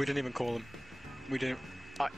We didn't even call them. We didn't. I,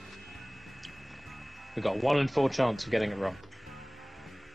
We got a one in four chance of getting it wrong.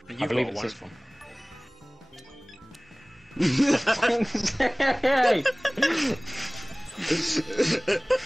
you I believe got it's this one. hey!